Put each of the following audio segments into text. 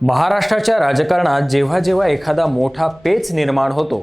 महाराष्ट्राच्या राजकारणात जेव्हा जेव्हा एखादा मोठा पेच निर्माण होतो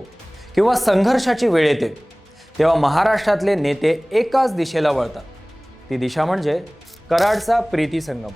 किंवा संघर्षाची वेळ येते तेव्हा महाराष्ट्रातले नेते एकाच दिशेला वळतात. ती दिशा म्हणजे कराडचा प्रीती संगम.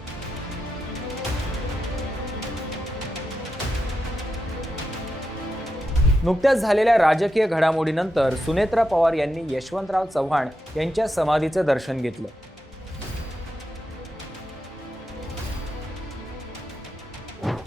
नुकत्याच झालेल्या राजकीय घडामोडीनंतर सुनेत्रा पवार यांनी यशवंतराव चव्हाण यांच्या समाधीचं दर्शन घेतलं.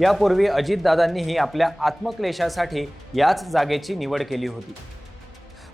यापूर्वी अजितदादांनीही आपल्या आत्मक्लेशासाठी याच जागेची निवड केली होती.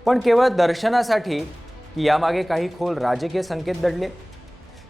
पण केवळ दर्शनासाठी की यामागे काही खोल राजकीय संकेत दडले?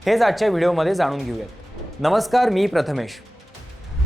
हेच आजच्या व्हिडिओमध्ये जाणून घेऊयात. नमस्कार मी प्रथमेश.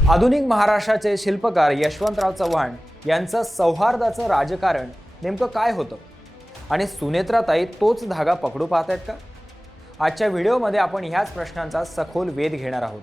आधुनिक महाराष्ट्राचे शिल्पकार यशवंतराव चव्हाण यांचं सौहार्दाचं राजकारण नेमकं काय होतं? आणि सुनेत्राताई तोच धागा पकडू पाहत आहेत का? आजच्या व्हिडिओमध्ये आपण ह्याच प्रश्नांचा सखोल वेध घेणार आहोत.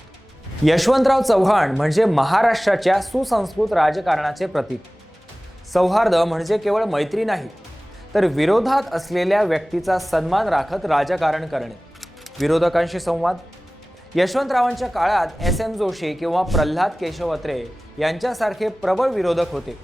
यशवंतराव चव्हाण म्हणजे महाराष्ट्राच्या सुसंस्कृत राजकारणाचे प्रतीक. सौहार्द म्हणजे केवळ मैत्री नाही तर विरोधात असलेल्या व्यक्तीचा सन्मान राखत राजकारण करणे. विरोधकांशी संवाद. यशवंतरावांच्या काळात एस एम जोशी किंवा प्रल्हाद केशवत्रे यांच्यासारखे प्रबळ विरोधक होते.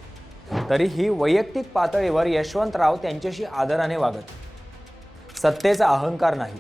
तरीही वैयक्तिक पातळीवर यशवंतराव त्यांच्याशी आदराने वागत. सत्तेचा अहंकार नाही.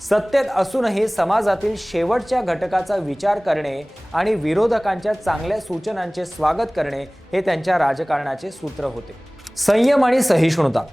सत्तेत असूनही समाजातील शेवटच्या घटकाचा विचार करणे आणि विरोधकांच्या चांगल्या सूचनांचे स्वागत करणे हे त्यांच्या राजकारणाचे सूत्र होते. संयम आणि सहिष्णुता.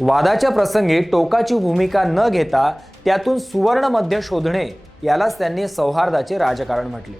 वादाच्या प्रसंगी टोकाची भूमिका न घेता त्यातून सुवर्ण मध्य शोधणे यालाच त्यांनी सौहार्दाचे राजकारण म्हटले.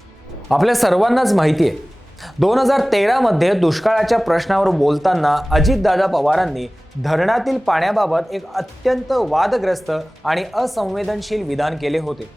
आपल्या सर्वांनाच माहिती आहे दोन हजार तेरामध्ये दुष्काळाच्या प्रश्नावर बोलताना अजितदादा पवारांनी धरणातील पाण्याबाबत एक अत्यंत वादग्रस्त आणि असंवेदनशील विधान केले होते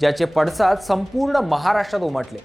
ज्याचे पडसाद संपूर्ण महाराष्ट्रात उमटले.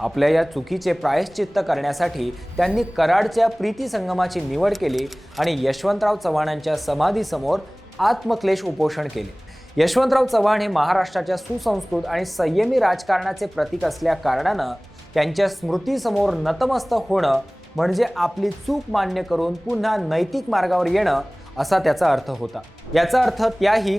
आपल्या या चुकीचे प्रायश्चित्त करण्यासाठी त्यांनी कराडच्या प्रीती संगमाची निवड केली आणि यशवंतराव चव्हाणांच्या समाधीसमोर आत्मक्लेश उपोषण केले. यशवंतराव चव्हाण हे महाराष्ट्राच्या सुसंस्कृत आणि संयमी राजकारणाचे प्रतीक असल्या कारणानं त्यांच्या स्मृतीसमोर नतमस्तक होणं म्हणजे आपली चूक मान्य करून पुन्हा नैतिक मार्गावर येणं असा त्याचा अर्थ होता. याचा अर्थ त्याही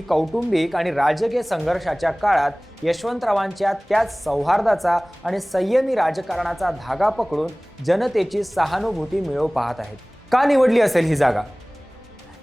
कौटुंबिक आणि राजकीय संघर्षाच्या काळात यशवंतरावांच्या त्याच सौहार्दाचा आणि संयमी राजकारणाचा धागा पकडून जनतेची सहानुभूती मिळवू पाहत आहेत. का निवडली असेल ही जागा?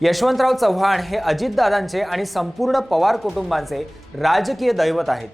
यशवंतराव चव्हाण हे अजितदादांचे आणि संपूर्ण पवार कुटुंबांचे राजकीय दैवत आहेत.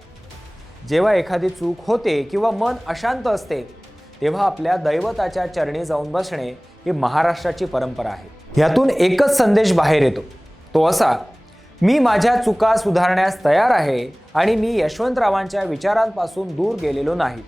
जेव्हा एखादी चूक होते किंवा मन अशांत असते तेव्हा आपल्या दैवताच्या चरणी जाऊन बसणे ही महाराष्ट्राची परंपरा आहे. ह्यातून एकच संदेश बाहेर येतो. तो असा मी माझ्या चुका सुधारण्यास तयार आहे आणि मी यशवंतरावांच्या विचारांपासून दूर गेलेलो नाही.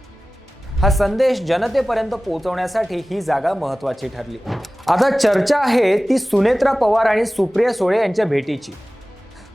हा संदेश जनतेपर्यंत पोहोचवण्यासाठी ही जागा महत्वाची ठरली. आता चर्चा आहे ती सुनेत्रा पवार आणि सुप्रिया सुळे यांच्या भेटीची.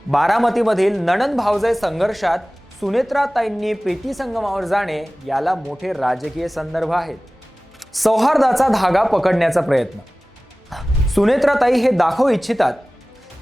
बारामतीमधील नणन भावजय संघर्षात सुनेत्राताईंनी प्रीती संगमावर जाणे याला मोठे राजकीय संदर्भ आहेत. सौहार्दाचा धागा पकडण्याचा प्रयत्न. सुनेत्राताई हे दाखवू इच्छितात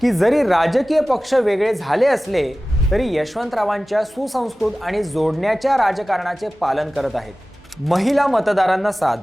की जरी राजकीय पक्ष वेगळे झाले असले तरी यशवंतरावांच्या सुसंस्कृत आणि जोडण्याच्या राजकारणाचे पालन करत आहेत. महिला मतदारांना साथ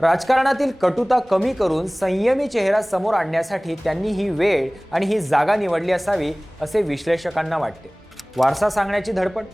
राजकारणातील कटुता कमी करून संयमी चेहरा समोर आणण्यासाठी त्यांनी ही वेळ आणि ही जागा निवडली असावी असे विश्लेषकांना वाटते. वारसा सांगण्याची धडपड?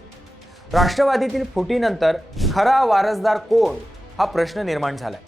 राष्ट्रवादीतील फुटीनंतर खरा वारसदार कोण हा प्रश्न निर्माण झालाय.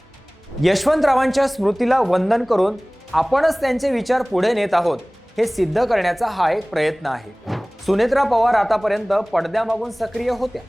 यशवंतरावांच्या स्मृतीला वंदन करून आपणच त्यांचे विचार पुढे नेत आहोत हे सिद्ध करण्याचा हा एक प्रयत्न आहे. सुनेत्रा पवार आतापर्यंत पडद्यामागून सक्रिय होत्या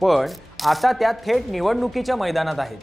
पण आता त्या थेट निवडणुकीच्या मैदानात आहेत.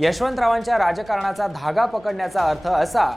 यशवंतरावांच्या राजकारणाचा धागा पकडण्याचा अर्थ असा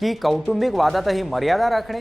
की कौटुंबिक वादातही मर्यादा राखणे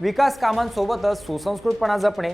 विकास कामांसोबतच सुसंस्कृतपणा जपणे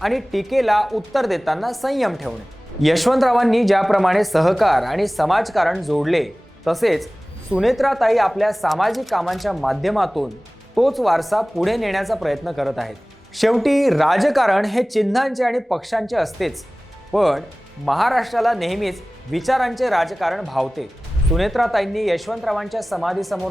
आणि टीकेला उत्तर देताना संयम ठेवणे. यशवंतरावांनी ज्याप्रमाणे सहकार आणि समाजकारण जोडले तसेच सुनेत्राताई आपल्या सामाजिक कामांच्या माध्यमातून तोच वारसा पुढे नेण्याचा प्रयत्न करत आहेत. शेवटी राजकारण हे चिन्हांचे आणि पक्षांचे असतेच पण महाराष्ट्राला नेहमीच विचारांचे राजकारण भावते. सुनेत्राताईंनी यशवंतरावांच्या समाधीसमोर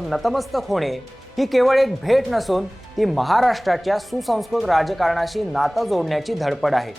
नतमस्तक होणे ही केवळ एक भेट नसून ती महाराष्ट्राच्या सुसंस्कृत राजकारणाशी नातं जोडण्याची धडपड आहे.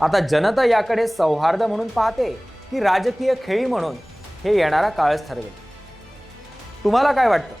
आता जनता याकडे सौहार्द म्हणून पाहते की राजकीय खेळी म्हणून हे येणारा काळच ठरवेल. तुम्हाला काय वाटतं?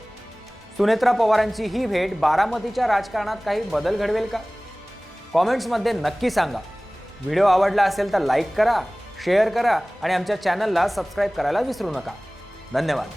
सुनेत्रा पवारांची ही भेट बारामतीच्या राजकारणात काही बदल घडवेल का? कॉमेंट्समध्ये नक्की सांगा. व्हिडिओ आवडला असेल तर लाईक करा. शेअर करा आणि आमच्या चॅनलला सबस्क्राईब करायला विसरू नका. धन्यवाद.